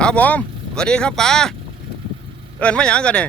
ครับผมสวัสดีครับป๋าเอิญมาหยังกันเนี่ย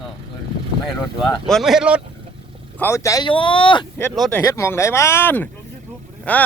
อ้าวเอ้ยไม่รถวะเอิญมาเฮ็ดรถ เข้าใจอยู่เฮ็ดรถเนี่ยเฮ็ดหมองไหนบ้านอ่า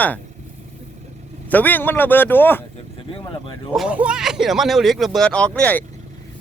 สวิงมันระเบิดดูเสียเสียบิ้งมันระเบิดดูโอ้ยเดี๋ยวมันเฮลิกระเบิดออกเรื่อย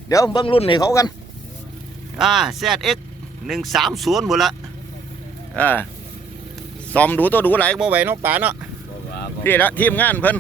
เดี๋ยวเบิ่งรุ่นให้เขากันอ่า ZX หนึ่งสามศูนย์หมดละอ่าซ่อมดูตัวดูไหลบ่ไหวเน้องป๋าเนาะบอกว่าบอกพี่ละทีมงานเพิ่น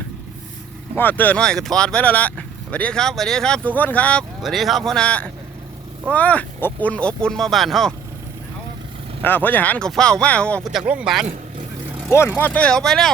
มอเตอร์น้อยก็ถอดไว้แล้วล่ะส วัสดีครับสวัสดีครับทุกคนครับสวัสดีครับพ่อนาโอ้อบอุ่นอบอุ่นมาบ้านเฮาอ่าพลทหารก็เฝ้ามาออกจากโรงพยาบาลโอนมอเตอร์เอาไปแล้ว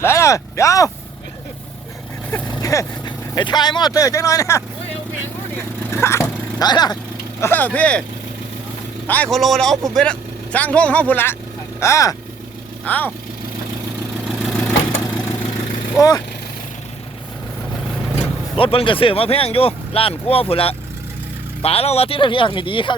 ไหนล่ะเดี๋ยวให้ทายมอเตอร์จังหน่อยนะไหนล่ะเออพี่ทายโคโลแล้วเอาผุดไปแล้วสร้างท่งเฮาผุดละอ่าเอาโอ้ย รถมันก็ซื้อมาแพงอยู่ล้านกว่าพุ่นละป๋าเราว่าที่เราเรียกนี่ดีครับ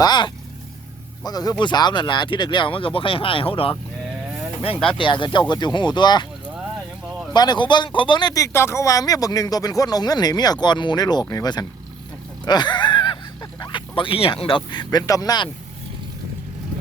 ป๋ามันก็คือผู้สาวนั่นล่ะที่เด็กเลี้ยงมันก็บ่ใครให้เขาดอกแหมแม่งตาแตกกับเจ้าก็จะหูตัวบอกว่ายังบอกบ้านนี้เขาเบิ่งเขาเบิ่งใน TikTok เขาว่าเมียบักหนึ่งตัวเป็นคนเอาเงินให้เมียก่อนหมู่ในโลกนี่ว่าซั่นเออบักอีหยังดอก เป็นตำนาน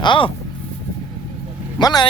เอ้ามันไอ้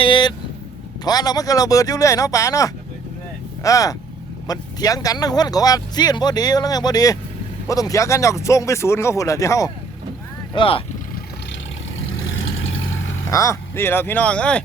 ถอดแล้วมันก็ระเบิดอยู่เรื่อยเนาะป๋าเนาะระเบิดเรื่อยเออ มันเถียงกันทั้งคนก็ว่าเสี้ยนบ่ดีแล้วไงบ่ดีบ่ต้องเถียงกันหรอกส่งไปศูนย์เขาพุ่นล่ะเดี๋ยวเออเอานี่เราพี่น้องเอ้ย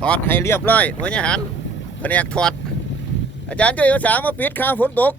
ถอดให้เรียบร้อยวันนี้หันแผนกถอด อาจารย์ช่วยภาษามาปิดข้างฝนตก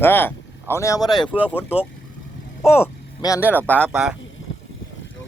เออเอาแนวบ่ได้เพื่อฝนตก โอ้แม่นได้อล่ะป๋าป๋า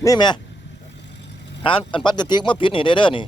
นี่แม่หาอันพลาสติกมาปิดนี่ได้เด้อนี่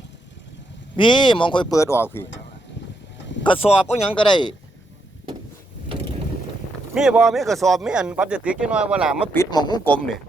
พี่มองคอยเปิดออกพี่ กระสอบก็ยังก็ได้ มีบ่มีกระสอบมีอันพลาสติกน่อยเว่ามาปิดหมองกลมๆนี่ย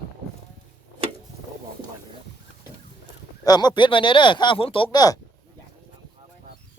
เออมาปิดไว้เนี่ยเด้อข้าฝนตกเด้อ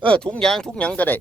เออถุงยางถุงหยังก็ได้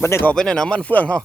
มันได้เข้าไปในน้ำมันเฟืองเฮา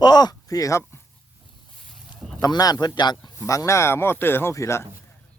โอ้พี่ครับตำนานเพิ่นจากบางหน้ามอเตอร์เฮาพี่ละ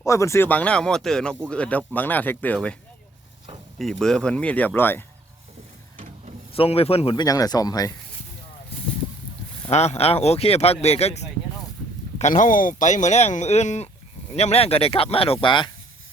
โอ้ยเพิ่นซื้อบางหน้ามอเตอร์เนาะกูเอิ้นแต่บางหน้าแท็กเตอร์เว้ย นี่เบอร์เพิ่นมีเรียบร้อยส่งไปเพิ่นหุ่นไปยังแหละซ่อมให้อะอะโอเคพักเบรกก็คันเฮาไปมื้อแรงมื้ออื่นย่ำแรงก็ได้กลับมาดอกป่า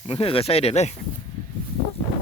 มื้อก็ใส่เด็ดเลย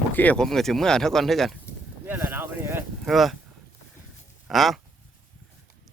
โอเคผมก็สิเมื่อเท่ากันเท่ากันเนี่ยแหละหนาวไปนี่เอ้ยเออเอา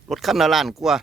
รถคันละล้านกว่า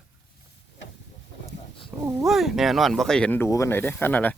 โอ้ยแน่นอนบ่เคยเห็นดูปานไหนเด้คันอะไร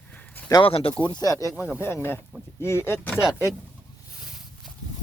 แต่ว่าคันตระกูล ZX มันก็แพงเนี่ยมันสิ EX ZX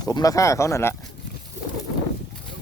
สมราคาเขานั่นแหละ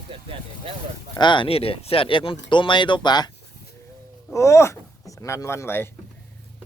เสียเสียเสียแท้เลยอ่า นี่เด้แซดเอ็กมันตัวไม่ตัวป่าโอ้สนั่นหวันไหว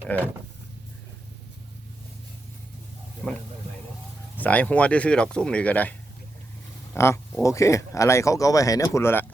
เออมันสายหัวที่ซื้อดอกซุ่มนี่ก็ได้เอาโอเค อะไรเขาก็เอาไว้ให้เนี่ยคุณแล้วล่ะ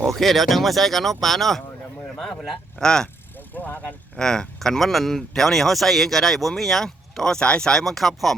โอเค เดี๋ยวจังมาใช้กันเนาะป่าเนาะเอาเดี๋ยวมือมาพุ่นละอ่าเดี๋ยวโทรหากันอ่าขันมันนั่นแถวนี้เขาใส่เองก็ได้บ่มีหยังต่อสายสายบังคับพร้อม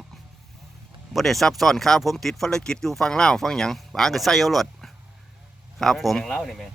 บ่ได้ซับซ้อนครับผมติดภารกิจอยู่ฟังเล่าฟังหยังป๋าก็ใส่เอารถครับผมแข่งเล่านี่แม่